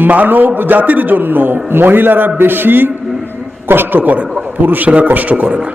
মানব জাতির জন্য মহিলারা বেশি কষ্ট করেন পুরুষেরা কষ্ট করে না।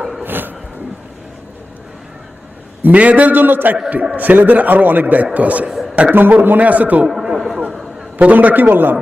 মেয়েদের জন্য চারটে, ছেলেদের আরও অনেক দায়িত্ব আছে। এক নম্বর মনে আছে তো? প্রথমটা কি বললাম?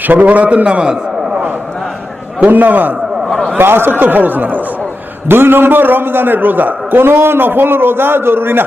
সবে বরাতের নামাজ। কোন নামাজ? পাঁচ তো ফরজ নামাজ। দুই নম্বর রমজানের রোজা। কোন নফল রোজা জরুরি না।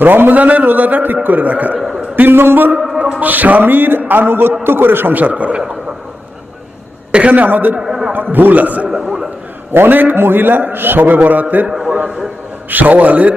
রমজানের রোজাটা ঠিক করে রাখা। তিন নম্বর, স্বামীর আনুগত্য করে সংসার করা। এখানে আমাদের ভুল আছে। অনেক মহিলা সবে বরাতের সওয়ালের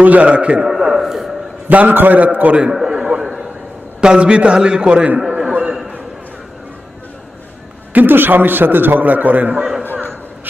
রোজা রাখেন, দান খয়রাত করেন, তাজবি তাহালিল করেন, কিন্তু স্বামীর সাথে ঝগড়া করেন,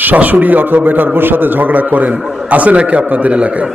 শাশুড়ি অথবা বেটার বোর সাথে ঝগড়া করেন, আছে নাকি আপনাদের এলাকায়?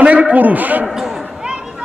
অনেক পুরুষ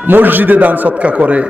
মসজিদে দান সৎকা করে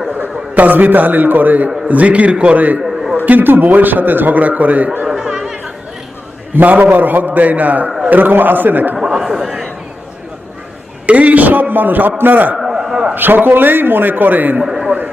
তাজবি তাহালিল করে জিকির করে কিন্তু বউয়ের সাথে ঝগড়া করে মা বাবার হক দেয় না এরকম আছে নাকি? এই সব মানুষ আপনারা সকলেই মনে করেন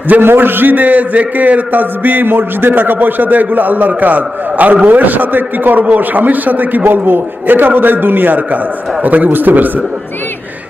যে মসজিদে জেকের তাজবি মসজিদে টাকা পয়সা দেয় এগুলো আল্লাহর কাজ। আর বউয়ের সাথে কি করব স্বামীর সাথে কি বলব এটা বোধহয় দুনিয়ার কাজ। কথা কি বুঝতে পারছেন?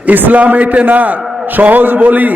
ইসলাম এটা না। সহজ বলি,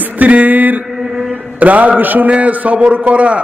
স্ত্রীর রাগ শুনে সবর করা,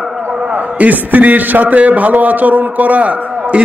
স্ত্রীর সাথে ভালো আচরণ করা,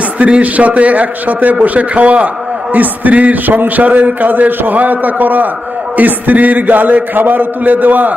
স্ত্রীর সাথে একসাথে বসে খাওয়া, স্ত্রীর সংসারের কাজে সহায়তা করা, স্ত্রীর গালে খাবার তুলে দেওয়া,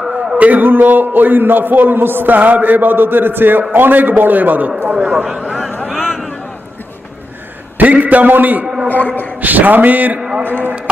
এগুলো ওই নফল মুস্তাহাব এবাদতের চেয়ে অনেক বড় এবাদত। ঠিক তেমনি স্বামীর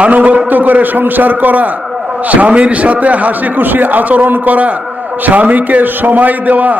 আনুগত্য করে সংসার করা, স্বামীর সাথে হাসি খুশি আচরণ করা, স্বামীকে সময় দেওয়া,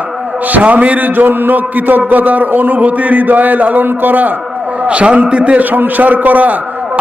স্বামীর জন্য কৃতজ্ঞতার অনুভূতি হৃদয়ে লালন করা, শান্তিতে সংসার করা,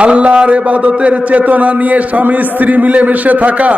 আল্লাহর এবাদতের চেতনা নিয়ে স্বামী স্ত্রী মিলেমিশে থাকা,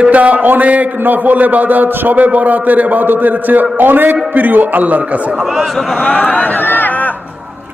এটা অনেক নফল এবাদত, সবে বরাতের এবাদতের চেয়ে অনেক প্রিয় আল্লাহর কাছে।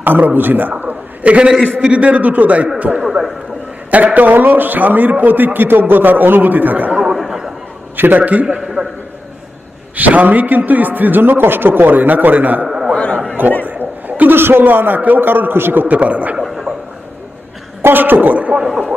আমরা বুঝি না। এখানে স্ত্রীদের দুটো দায়িত্ব। একটা হলো স্বামীর প্রতি কৃতজ্ঞতার অনুভূতি থাকা। সেটা কি? স্বামী কিন্তু স্ত্রীর জন্য কষ্ট করে না করে না? করে। কিন্তু ষোলো আনা কেউ কারোর খুশি করতে পারে না। কষ্ট করে।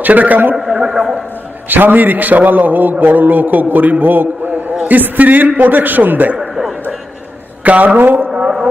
সেটা কেমন? স্বামী রিক্সাওয়ালা হোক, বড় লোক হোক, গরিব হোক, স্ত্রীর প্রোটেকশন দেয়। কারও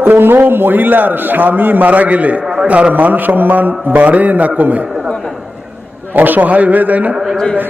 কোন মহিলার স্বামী মারা গেলে তার মান সম্মান বাড়ে না কমে? অসহায় হয়ে যায় না?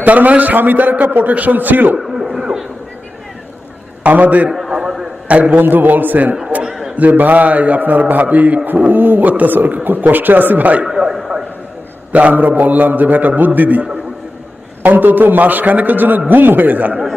তার মানে স্বামী তার একটা প্রোটেকশন ছিল। আমাদের এক বন্ধু বলছেন যে, ভাই, আপনার ভাবি খুব অত্যাচার, খুব কষ্টে আছি ভাই। তা আমরা বললাম যে, ভাই, একটা বুদ্ধি দিই অন্তত মাসখানেকের জন্য গুম হয়ে যান।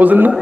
বোঝেন না?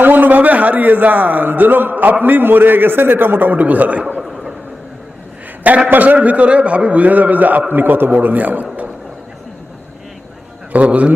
এমন ভাবে হারিয়ে যান যেন আপনি মরে গেছেন, এটা মোটামুটি বোঝা যায়। এক ভিতরে ভাবি বুঝা যাবে যে আপনি কত বড় নিয়ামত। কথা বুঝেন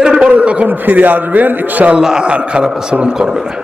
এরপরে যখন ফিরে আসবেন ইনশাল্লাহ আর খারাপ আচরণ করবে না।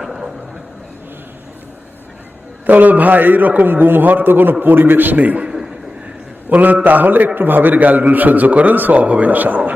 তাহলে ভাই, এইরকম গুম হওয়ার তো কোনো পরিবেশ নেই। বললেন, তাহলে একটু ভাবের গালগুলো সহ্য করেন সব হবে ইনশাল্লাহ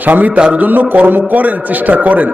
স্বামী তার জন্য কর্ম করেন, চেষ্টা করেন।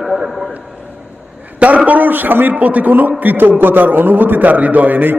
তারপরও স্বামীর প্রতি কোনো কৃতজ্ঞতার অনুভূতি তার হৃদয়ে নেই।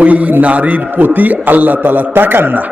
ওই নারীর প্রতি আল্লাহ তালা তাকান না।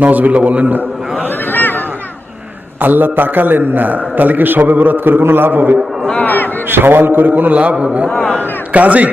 নজবিল্লা বললেন না। আল্লাহ তাকালেন না, তাহলে কি সবে বরাত করে কোনো লাভ হবে? সওয়াল করে কোনো লাভ হবে? কাজেই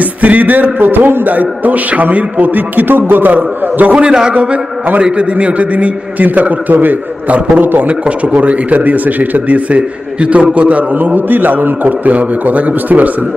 স্ত্রীদের প্রথম দায়িত্ব স্বামীর প্রতি কৃতজ্ঞতার। যখনই রাগ হবে, আমার এটা দিনই ওইটা দিনই চিন্তা করতে হবে। তারপরেও তো অনেক কষ্ট করে এটা দিয়েছে, সেটা দিয়েছে। কৃতজ্ঞতার অনুভূতি লালন করতে হবে। কথাকে বুঝতে পারছেন?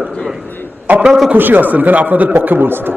আপনারা তো খুশি আছেন কারণ আপনাদের পক্ষে বলছি তো।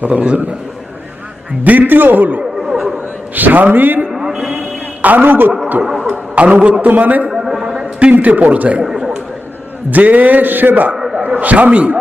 কথা বুঝেন না? দ্বিতীয় হলো, স্বামীর আনুগত্য। আনুগত্য মানে তিনটে পর্যায়। যে সেবা স্বামী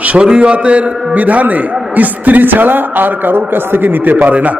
শরীয়তের বিধানে স্ত্রী ছাড়া আর কারোর কাছ থেকে নিতে পারে না।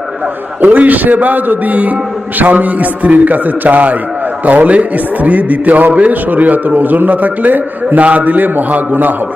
ওই সেবা যদি স্বামী স্ত্রীর কাছে চায়, তাহলে স্ত্রী দিতে হবে, শরীয়তের ওজন না থাকলে না দিলে মহা গুণা হবে।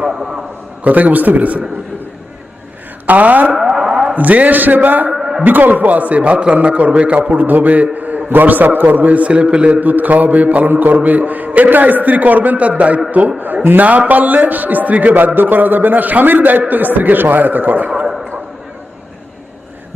কথা কি বুঝতে পেরেছেন? আর যে সেবা বিকল্প আছে, ভাত রান্না করবে, কাপড় ধোবে ঘর সাফ করবে, ছেলে পেলে দুধ খাওয়াবে, পালন করবে। এটা স্ত্রী করবেন তার দায়িত্ব। না পারলে স্ত্রীকে বাধ্য করা যাবে না, স্বামীর দায়িত্ব স্ত্রীকে সহায়তা করা।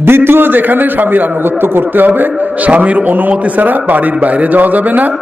দ্বিতীয়, যেখানে স্বামীর আনুগত্য করতে হবে, স্বামীর অনুমতি ছাড়া বাড়ির বাইরে যাওয়া যাবে না।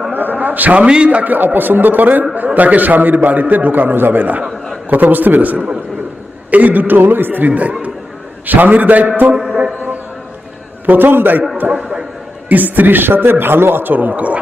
স্বামী তাকে অপছন্দ করেন, তাকে স্বামীর বাড়িতে ঢুকানো যাবে না। কথা বুঝতে পেরেছেন? এই দুটো হলো স্ত্রীর দায়িত্ব। স্বামীর দায়িত্ব, প্রথম দায়িত্ব স্ত্রীর সাথে ভালো আচরণ করা।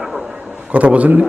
কথা বোঝেননি?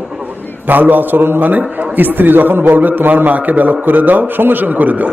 ভালো আচরণ মানে স্ত্রী যখন বলবে, তোমার মাকে ব্যালক করে দাও, সঙ্গে সঙ্গে করে দাও।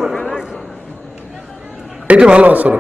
এটা ভালো আচরণ।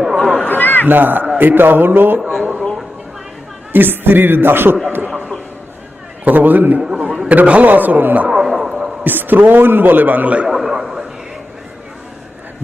না, এটা হলো স্ত্রীর দাসত্ব। কথা বোঝেননি? এটা ভালো আচরণ না। স্ত্রোন বলে বাংলায়।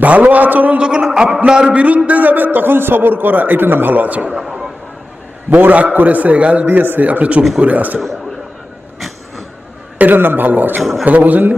ভালো আচরণ যখন আপনার বিরুদ্ধে যাবে, তখন সবর করা, এটা না ভালো আচরণ। বউ রাগ করেছে, গাল দিয়েছে, আপনি চুপ করে আছেন। এটার নাম ভালো আচরণ। কথা বোঝেননি?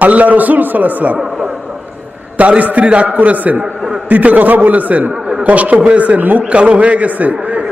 আল্লাহ রসুল সাল্লাহাম তার স্ত্রী রাগ করেছেন, তিতে কথা বলেছেন, কষ্ট পেয়েছেন, মুখ কালো হয়ে গেছে।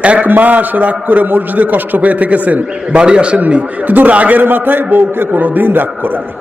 এক মাস রাগ করে মসজিদে কষ্ট পেয়ে থেকেছেন, বাড়ি আসেননি। কিন্তু রাগের মাথায় বউকে কোনোদিন রাগ করেনি।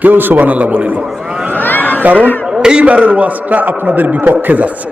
কেউ সোবান আল্লাহ বলেনি। কারণ এইবারের ওয়াজটা আপনাদের বিপক্ষে যাচ্ছে।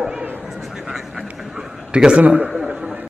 ঠিক আছে না?